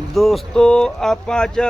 ਦੋਸਤੋ, ਆਪਾਂ ਅੱਜ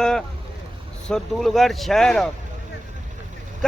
ਸਰਦੂਲਗੜ੍ਹ ਸ਼ਹਿਰ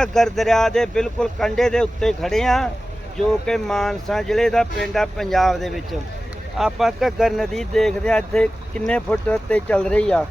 ਘੱਗਰ ਦਰਿਆ ਦੇ ਬਿਲਕੁਲ ਕੰਢੇ ਦੇ ਉੱਤੇ ਖੜੇ ਆ, ਜੋ ਕਿ ਮਾਨਸਾ ਜ਼ਿਲ੍ਹੇ ਦਾ ਪਿੰਡ ਆ ਪੰਜਾਬ ਦੇ ਵਿੱਚ। ਆਪਾਂ ਘੱਗਰ ਨਦੀ ਦੇਖਦੇ ਆ, ਇੱਥੇ ਕਿੰਨੇ ਫੁੱਟ ਤੇ ਚੱਲ ਰਹੀ ਆ।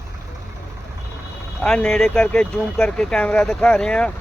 ਆ ਨੇੜੇ ਕਰਕੇ ਜ਼ੂਮ ਕਰਕੇ ਕੈਮਰਾ ਦਿਖਾ ਰਹੇ ਆ।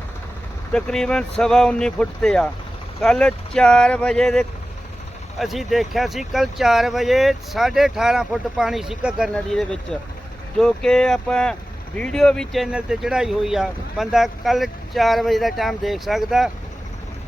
ਤਕਰੀਬਨ ਸਵਾ 19 ਫੁੱਟ ਤੇ ਆ। ਕੱਲ 4 ਵਜੇ ਦੇ ਅਸੀਂ ਦੇਖਿਆ ਸੀ ਕੱਲ 4 ਵਜੇ 18.5 ਫੁੱਟ ਪਾਣੀ ਸੀ ਘੱਗਰ ਨਦੀ ਦੇ ਵਿੱਚ, ਜੋ ਕਿ ਆਪਾਂ ਵੀਡੀਓ ਵੀ ਚੈਨਲ ਤੇ ਚੜਾਈ ਹੋਈ ਆ। ਬੰਦਾ ਕੱਲ 4 ਵਜੇ ਦਾ ਟਾਈਮ ਦੇਖ ਸਕਦਾ।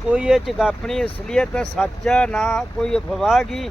ਕੋਈ ਇਹ ਚ ਗਾਪਣੀ ਅਸਲੀਅਤ ਸੱਚ ਆ, ਨਾ ਕੋਈ ਅਫਵਾਹ ਗੀ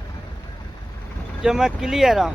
ਜਮਾ ਕਲੀਅਰ ਆ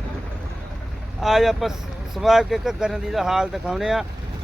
ਅੱਜ ਆਪਾਂ ਸਮਾਰ ਕੇ ਘੱਗਰ ਨਦੀ ਦਾ ਹਾਲ ਦਿਖਾਉਣੇ ਆ।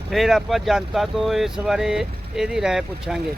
ਫਿਰ ਆਪਾਂ ਜਨਤਾ ਤੋਂ ਇਸ ਬਾਰੇ ਇਹਦੀ ਰਾਏ ਪੁੱਛਾਂਗੇ।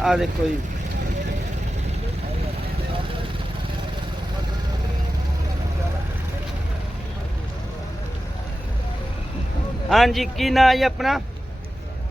ਆ ਦੇਖੋ ਜੀ। ਹਾਂਜੀ ਕੀ ਨਾਂ ਜੀ ਆਪਣਾ?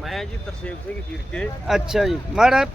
ਮੈਂ ਜੀ ਤਰਸੇਮ ਸਿੰਘ ਜੀਰਕੇ ਅੱਛਾ ਜੀ ਮਾੜਾ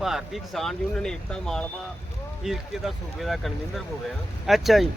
ਭਾਰਤੀ ਕਿਸਾਨ ਯੂਨੀਅਨ ਏਕਤਾ ਮਾਲਵਾ ਜੀਰਕੇ ਦਾ ਸੂਬੇ ਦਾ ਕਨਵੀਨਰ ਹੋ ਗਿਆ ਅੱਛਾ ਜੀ।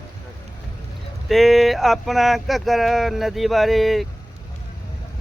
ਤੇ ਆਪਣਾ ਘੱਗਰ ਨਦੀ ਬਾਰੇ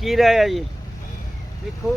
ਕੀ ਰਾਏ ਆ ਜੀ? ਦੇਖੋ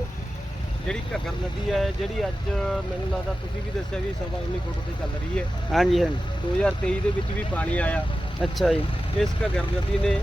ਜਿਹੜੀ ਘੱਗਰ ਨਦੀ ਹੈ ਜਿਹੜੀ ਅੱਜ ਮੈਨੂੰ ਲੱਗਦਾ ਤੁਸੀਂ ਵੀ ਦੱਸਿਆ ਵੀ ਸਵਾ 19 ਫੁੱਟ ਤੇ ਚੱਲ ਰਹੀ ਹੈ। ਹਾਂਜੀ ਹਾਂਜੀ। 2023 ਦੇ ਵਿੱਚ ਵੀ ਪਾਣੀ ਆਇਆ। ਅੱਛਾ ਜੀ। ਇਸ ਘੱਗਰ ਨਦੀ ਨੇ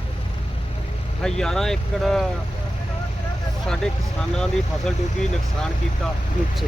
ਹਜ਼ਾਰਾਂ ਏਕੜ ਸਾਡੇ ਕਿਸਾਨਾਂ ਦੀ ਫਸਲ ਡੁੱਬੀ ਨੁਕਸਾਨ ਕੀਤਾ। ਅੱਛਾ।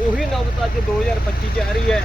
ਉਹੀ ਨੌਬਤ ਅੱਜ 2025 ਚ ਆ ਰਹੀ ਹੈ।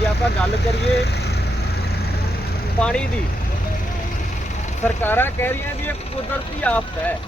ਜੇ ਆਪਾਂ ਗੱਲ ਕਰੀਏ ਪਾਣੀ ਦੀ ਸਰਕਾਰਾਂ ਕਹਿ ਰਹੀਆਂ ਵੀ ਇਹ ਕੁਦਰਤੀ ਆਫਤ ਹੈ।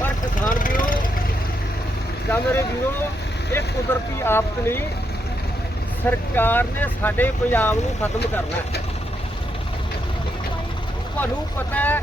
ਪਰ ਕਿਸਾਨ ਵੀਰੋ ਜਾਂ ਮੇਰੇ ਵੀਰੋ ਇਹ ਕੁਦਰਤੀ ਆਫਤ ਨਹੀਂ ਸਰਕਾਰ ਨੇ ਸਾਡੇ ਪੰਜਾਬ ਨੂੰ ਖਤਮ ਕਰਨਾ ਹੈ। ਤੁਹਾਨੂੰ ਪਤਾ ਹੈ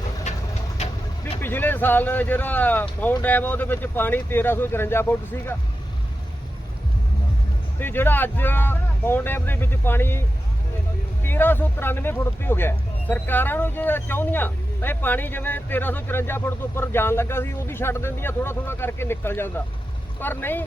ਵੀ ਪਿਛਲੇ ਸਾਲ ਜਿਹੜਾ ਪੌਂਡ ਡੈਮ ਆ, ਉਹਦੇ ਵਿੱਚ ਪਾਣੀ 1354 ਫੁੱਟ ਸੀਗਾ। ਤੇ ਜਿਹੜਾ ਅੱਜ ਪੌਂਡ ਡੈਮ ਦੇ ਵਿੱਚ ਪਾਣੀ 1393 ਫੁੱਟ ਤੇ ਹੋ ਗਿਆ ਸਰਕਾਰਾਂ ਨੂੰ ਜੇ ਚਾਹੁੰਦੀਆਂ ਤਾਂ ਇਹ ਪਾਣੀ ਜਿਵੇਂ 1354 ਫੁੱਟ ਤੋਂ ਉੱਪਰ ਜਾਣ ਲੱਗਾ ਸੀ, ਉਹ ਵੀ ਛੱਡ ਦਿੰਦੀਆਂ ਥੋੜਾ ਥੋੜਾ ਕਰਕੇ ਨਿਕਲ ਜਾਂਦਾ। ਪਰ ਨਹੀਂ,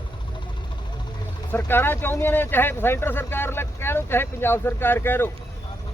ਸਰਕਾਰਾਂ ਚਾਹੁੰਦੀਆਂ ਨੇ, ਚਾਹੇ ਸੈਂਟਰ ਸਰਕਾਰ ਕਹਿ ਲਓ, ਚਾਹੇ ਪੰਜਾਬ ਸਰਕਾਰ ਕਹਿ ਲਓ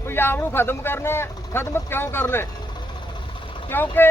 ਪੰਜਾਬ ਨੂੰ ਖਤਮ ਕਰਨਾ ਹੈ, ਖਤਮ ਕਿਉਂ ਕਰਨਾ ਹੈ? ਕਿਉਂਕਿ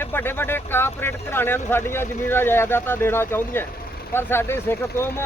ਇਹ ਵੱਡੇ ਵੱਡੇ ਕਾਰਪੋਰੇਟ ਘਰਾਣਿਆਂ ਨੂੰ ਸਾਡੀਆਂ ਜ਼ਮੀਨਾਂ ਜਾਇਦਾਦਾਂ ਦੇਣਾ ਚਾਹੁੰਦੀਆਂ ਪਰ ਸਾਡੇ ਸਿੱਖ ਕੌਮ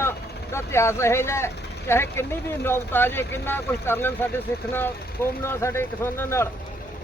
ਦਾ ਇਤਿਹਾਸ ਇਹ ਜਿਹਾ ਚਾਹੇ ਕਿੰਨੀ ਵੀ ਨੌਬਤ ਆ ਜੇ ਕਿੰਨਾ ਕੁਝ ਕਰ ਲੈਣ ਸਾਡੇ ਸਿੱਖ ਨਾਲ, ਕੌਮ ਨਾਲ, ਸਾਡੇ ਕਿਸਾਨਾਂ ਨਾਲ,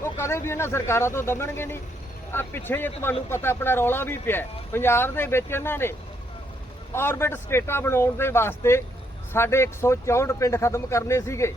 ਉਹ ਕਦੇ ਵੀ ਇਹਨਾਂ ਸਰਕਾਰਾਂ ਤੋਂ ਦਮਣਗੇ ਨਹੀਂ। ਆ ਪਿੱਛੇ ਜੇ ਤੁਹਾਨੂੰ ਪਤਾ ਆਪਣਾ ਰੌਲਾ ਵੀ ਪਿਆ ਪੰਜਾਬ ਦੇ ਵਿੱਚ ਇਹਨਾਂ ਨੇ ਆਰਬਿਟ ਸਟੇਟਾਂ ਬਣਾਉਣ ਦੇ ਵਾਸਤੇ ਸਾਡੇ 164 ਪਿੰਡ ਖਤਮ ਕਰਨੇ ਸੀਗੇ।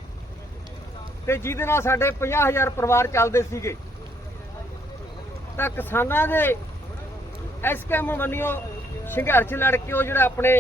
ਤੇ ਜਿਹਦੇ ਨਾਲ ਸਾਡੇ 50000 ਪਰਿਵਾਰ ਚੱਲਦੇ ਸੀਗੇ। ਤਾਂ ਕਿਸਾਨਾਂ ਦੇ ਐਸਕੇਐਮ ਵੱਲੋਂ ਸੰਘਰਸ਼ ਲੜ ਕੇ ਉਹ ਜਿਹੜਾ ਆਪਣੇ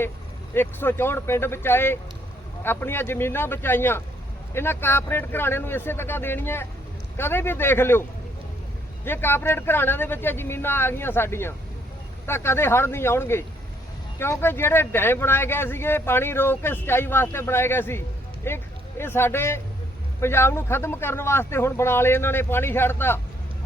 164 ਪਿੰਡ ਬਚਾਏ, ਆਪਣੀਆਂ ਜ਼ਮੀਨਾਂ ਬਚਾਈਆਂ, ਇਹਨਾਂ ਕਾਰਪੋਰੇਟ ਘਰਾਣੇ ਨੂੰ ਇਸੇ ਤੱਕਾ ਹੈ ਕਦੇ ਵੀ ਦੇਖ ਲਿਓ। ਜੇ ਕਾਰਪੋਰੇਟ ਘਰਾਣਿਆਂ ਦੇ ਵਿੱਚ ਇਹ ਜ਼ਮੀਨਾਂ ਆ ਗਈਆਂ ਸਾਡੀਆਂ, ਤਾਂ ਕਦੇ ਹੜ ਨਹੀਂ ਆਉਣਗੇ। ਕਿਉਂਕਿ ਜਿਹੜੇ ਡੈਮ ਬਣਾਏ ਗਏ ਸੀਗੇ, ਪਾਣੀ ਰੋਕ ਕੇ ਸਿੰਚਾਈ ਵਾਸਤੇ ਬਣਾਏ ਗਏ ਸੀ ਇਹ ਇਹ ਸਾਡੇ ਪੰਜਾਬ ਨੂੰ ਖਤਮ ਕਰਨ ਵਾਸਤੇ ਹੁਣ ਬਣਾ ਲਏ ਇਹਨਾਂ ਨੇ ਪਾਣੀ ਛੱਡਤਾ।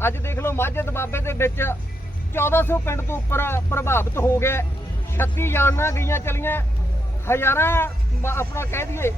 ਅੱਜ ਦੇਖ ਲਓ ਮਾਝੇ ਦਬਾਬੇ ਦੇ ਵਿੱਚ 1400 ਪਿੰਡ ਤੋਂ ਉੱਪਰ ਪ੍ਰਭਾਵਿਤ ਹੋ ਗਏ। 36 ਜਾਨਾਂ ਗਈਆਂ ਚਲੀਆਂ। ਹਜ਼ਾਰਾਂ ਆਪਣਾ ਕਹਿ ਦਈਏ,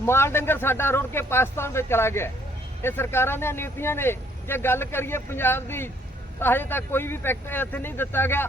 ਮਾਲ ਡੰਗਰ ਸਾਡਾ ਰੁੜ ਕੇ ਪਾਕਿਸਤਾਨ ਵਿੱਚ ਚਲਾ ਗਿਆ। ਇਹ ਸਰਕਾਰਾਂ ਦੀਆਂ ਨੀਤੀਆਂ ਨੇ। ਜੇ ਗੱਲ ਕਰੀਏ ਪੰਜਾਬ ਦੀ, ਤਾਂ ਹਜੇ ਤੱਕ ਕੋਈ ਵੀ ਪੈਕਟ ਇੱਥੇ ਨਹੀਂ ਦਿੱਤਾ ਗਿਆ।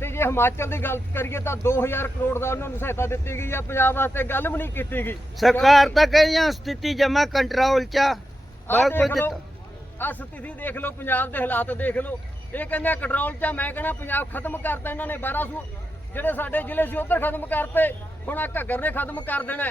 ਤੇ ਜੇ ਹਿਮਾਚਲ ਦੀ ਗੱਲ ਕਰੀਏ ਤਾਂ 2000 ਕਰੋੜ ਦਾ ਉਹਨਾਂ ਨੂੰ ਸਹਾਇਤਾ ਦਿੱਤੀ ਗਈ ਆ ਪੰਜਾਬ ਵਾਸਤੇ ਗੱਲ ਵੀ ਨਹੀਂ ਕੀਤੀ ਗਈ। ਸਰਕਾਰ ਤਾਂ ਕਹਿੰਦੀਆਂ ਸਥਿਤੀ ਜਮਾ ਕੰਟਰੋਲ ਚ ਆ। ਬਾਹਰ ਕੋਈ ਦਿੱਤਾ। ਆ ਸਥਿਤੀ ਦੇਖ ਲਓ ਪੰਜਾਬ ਦੇ ਹਾਲਾਤ ਦੇਖ ਲਓ। ਇਹ ਕਹਿੰਦੇ ਕੰਟਰੋਲ ਚ ਮੈਂ ਕਹਿੰਦਾ ਪੰਜਾਬ ਖਤਮ ਕਰਤਾ ਇਹਨਾਂ ਨੇ 1200 ਜਿਹੜੇ ਸਾਡੇ ਜ਼ਿਲ੍ਹੇ ਸੀ ਉਧਰ ਖਤਮ ਕਰਤੇ ਹੁਣ ਆ ਘੱਗਰ ਨੇ ਖਤਮ ਕਰ ਦੇਣਾ।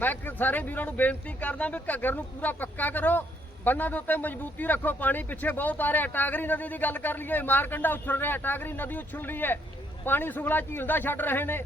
ਮੈਂ ਸਾਰੇ ਵੀਰਾਂ ਨੂੰ ਬੇਨਤੀ ਕਰਦਾ ਵੀ ਘੱਗਰ ਨੂੰ ਪੂਰਾ ਪੱਕਾ ਕਰੋ। ਬੰਨਾਂ ਦੇ ਉੱਤੇ ਮਜ਼ਬੂਤੀ ਰੱਖੋ, ਪਾਣੀ ਪਿੱਛੇ ਬਹੁਤ ਆ ਰਿਹਾ। ਟਾਗਰੀ ਨਦੀ ਦੀ ਗੱਲ ਕਰ ਲਈਏ, ਮਾਰਕੰਡਾ ਉਛਲ ਰਿਹਾ, ਟਾਗਰੀ ਨਦੀ ਉਛਲ ਰਹੀ ਹੈ। ਪਾਣੀ ਸੁਗਲਾ ਝੀਲ ਛੱਡ ਰਹੇ ਨੇ।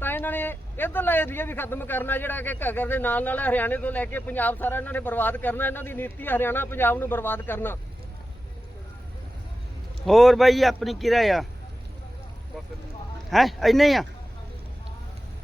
ਤਾਂ ਇਹਨਾਂ ਨੇ ਇਧਰਲਾ ਏਰੀਆ ਵੀ ਖਤਮ ਕਰਨਾ, ਜਿਹੜਾ ਕਿ ਘੱਗਰ ਦੇ ਨਾਲ ਨਾਲ ਹਰਿਆਣੇ ਤੋਂ ਲੈ ਕੇ ਪੰਜਾਬ ਸਾਰਾ ਇਹਨਾਂ ਨੇ ਬਰਬਾਦ ਕਰਨਾ, ਇਹਨਾਂ ਦੀ ਨੀਤੀ ਹਰਿਆਣਾ ਪੰਜਾਬ ਨੂੰ ਬਰਬਾਦ ਕਰਨਾ। ਹੋਰ ਬਾਈ ਆਪਣੀ ਕਿਰਾ ਆ? ਹੈ, ਇੰਨਾ ਹੀ ਆ?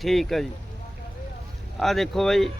ਠੀਕ ਆ ਜੀ। ਆ ਦੇਖੋ ਬਾਈ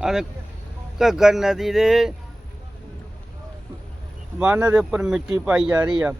અને ਘੱਗਰ ਨਦੀ ਦੇ ਬੰਨ ਦੇ ਉੱਪਰ ਮਿੱਟੀ ਪਾਈ ਜਾ ਰਹੀ ਆ।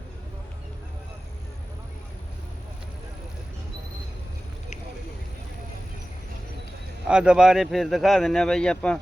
ਆ ਦੁਬਾਰੇ ਫੇਰ ਦਿਖਾ ਦਿੰਨੇ ਬਈ ਆਪਾਂ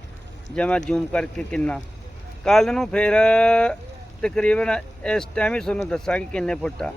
ਜਮਾ ਜ਼ੂਮ ਕਰਕੇ ਕਿੰਨਾ। ਕੱਲ ਨੂੰ ਫੇਰ ਤਕਰੀਬਨ ਇਸ ਟਾਈਮ ਹੀ ਤੁਹਾਨੂੰ ਦੱਸਾਂਗੇ ਕਿੰਨੇ ਫੁੱਟ ਆ।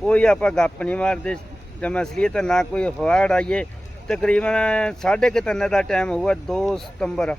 ਕੋਈ ਆਪਾਂ ਗੱਪ ਨਹੀਂ ਮਾਰਦੇ, ਜਮਾ ਅਸਲੀਅਤ ਨਾ ਕੋਈ ਅਫਵਾਹ ਆਈਏ ਤਕਰੀਬਨ ਸਾਢੇ ਕੁ ਤਿੰਨ ਦਾ ਟਾਈਮ ਹੋਊਗਾ 2 ਸਤੰਬਰ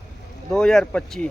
2025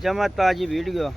ਜਮਾ ਤਾਜੀ ਵੀਡੀਓ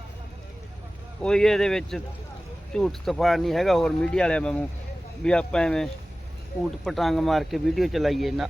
ਕੋਈ ਇਹਦੇ ਵਿੱਚ ਝੂਠ ਤਫਾਨ ਨਹੀਂ ਹੈਗਾ, ਹੋਰ ਮੀਡੀਆ ਵਾਲਿਆਂ ਵਾਂਗੂ ਵੀ ਆਪਾਂ ਐਵੇਂ ਊਟ ਪਟਾਂਗ ਮਾਰ ਕੇ ਵੀਡੀਓ ਚਲਾਈਏ ਨਾ।